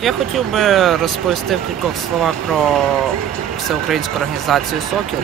Я хотів би розповісти в кількох словах про всеукраїнську організацію Сокіл.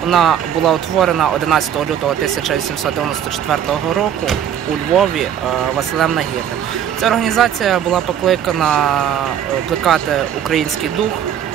Вона була утворена 11 лютого 1894 року у Львові е, Василем Нагірним. Ця організація була покликана е, плекати український дух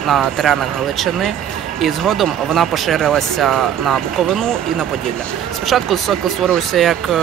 на теренах Галичини. І згодом вона поширилася на Буковину і на Поділля. Спочатку Сокіл створився як е,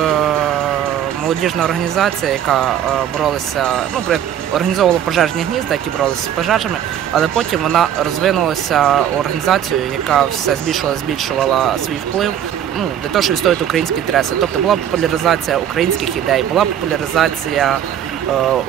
молодіжна організація, яка е, боролася, ну при- організовувала пожежні гнізда, які боролися з пожежами, але потім вона розвинулася у організацію, яка все збільшувала, збільшувала свій вплив. Ну для того, щоб відстоювати українські інтереси. Тобто була популяризація українських ідей, була популяризація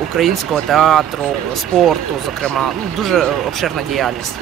українського театру, спорту, зокрема, ну дуже е, обширна діяльність.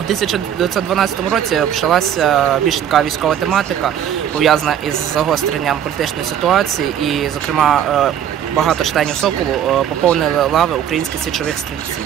У 1912 році почалася більш така військова тематика, пов'язана із загостренням політичної ситуації, і, зокрема, е, багато членів Соколу е, поповнили лави українських січових стрільців.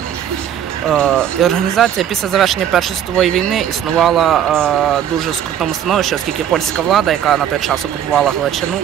Е, організація після завершення Першої світової війни існувала е, дуже в скрутному становищі, оскільки польська влада, яка на той час окупувала Галичину,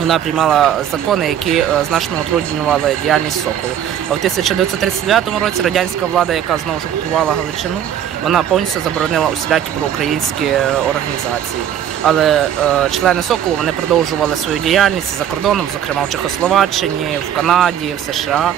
вона приймала закони, які е, значно утруднювали діяльність Соколу. А в 1939 році радянська влада, яка знову ж окупувала Галичину, вона повністю заборонила усілякі проукраїнські е, організації. Але е, члени Соколу вони продовжували свою діяльність за кордоном, зокрема в Чехословаччині, в Канаді, в США.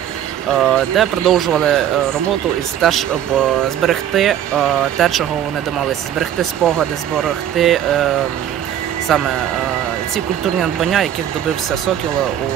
е, Де продовжували е, роботу із те, щоб зберегти е, те, чого вони домоглися, зберегти спогади, зберегти е, саме е, ці культурні надбання, яких добився Сокіл у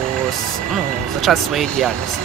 ну, за час своєї діяльності.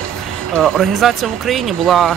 Е, Організація в Україні була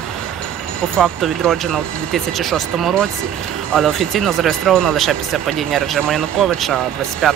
по факту відроджена у 2006 році, але офіційно зареєстрована лише після падіння режиму Януковича 25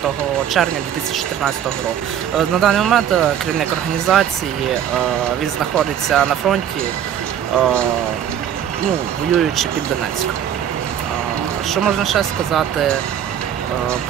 червня 2014 року. Е, На даний момент е, керівник організації е, він знаходиться на фронті, е, ну, воюючи під Донецьком. Е, Що можна ще сказати е,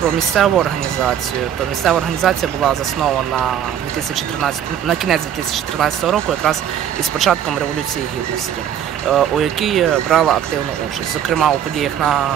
про місцеву організацію? То місцева організація була заснована 2013, на кінець 2013 року, якраз із початком Революції Гідності, е, у якій брала активну участь, зокрема у подіях на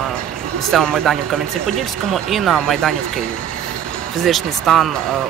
місцевому майдані в Кам'янці-Подільському і на майдані в Києві. Фізичний стан, е,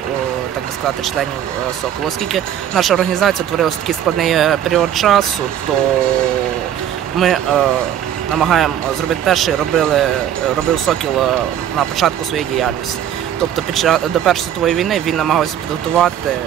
так би сказати, членів е, Соколу. Оскільки наша організація творилася такий складний е, період часу, то ми е, намагаємо зробити те, робили, робив Сокіл е, на початку своєї діяльності. Тобто під до Першої світової війни він намагався підготувати е,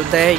людей,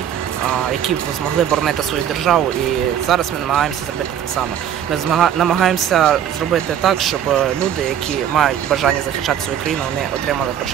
які змогли боронити свою державу. І зараз ми намагаємося зробити так само. Ми намагаємося зробити так, щоб е, люди, які мають бажання захищати свою країну, вони отримали хоч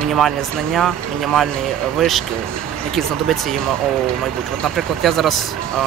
мінімальні знання, мінімальний е, вишкіл, які знадобиться їм у майбутньому. От, наприклад, я зараз е,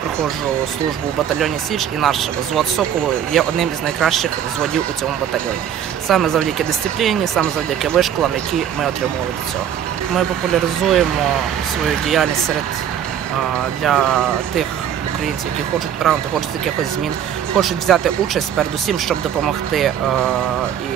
проходжу службу в батальйоні Січ, і наш звод Соколу є одним із найкращих зводів у цьому батальйоні. Саме завдяки дисципліні, саме завдяки вишколам, які ми отримували до цього. Ми популяризуємо свою діяльність серед для тих українців, які хочуть прагнути, хочуть якихось змін, хочуть взяти участь передусім, щоб допомогти і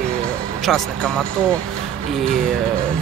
учасникам АТО, і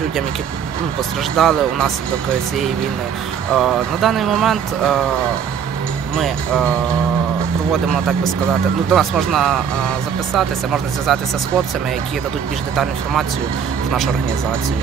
людям, які ну, постраждали унаслідок цієї війни. На даний момент ми проводимо, так би сказати, ну, до нас можна записатися, можна зв'язатися з хлопцями, які дадуть більш детальну інформацію про нашу організацію.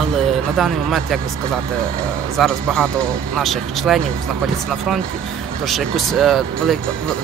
Але на даний момент, як би сказати, е, зараз багато наших членів знаходяться на фронті, тож якусь е,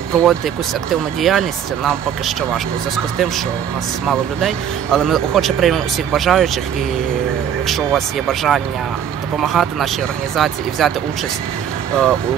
проводити якусь активну діяльність нам поки що важко. У зв'язку з тим, що у нас мало людей, але ми охоче приймемо усіх бажаючих. І якщо у вас є бажання допомагати нашій організації і взяти участь е, у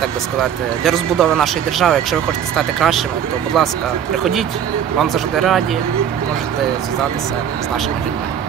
так би сказати, для розбудови нашої держави, якщо ви хочете стати кращими, то будь ласка, приходіть, вам завжди раді, можете зв'язатися з нашими людьми.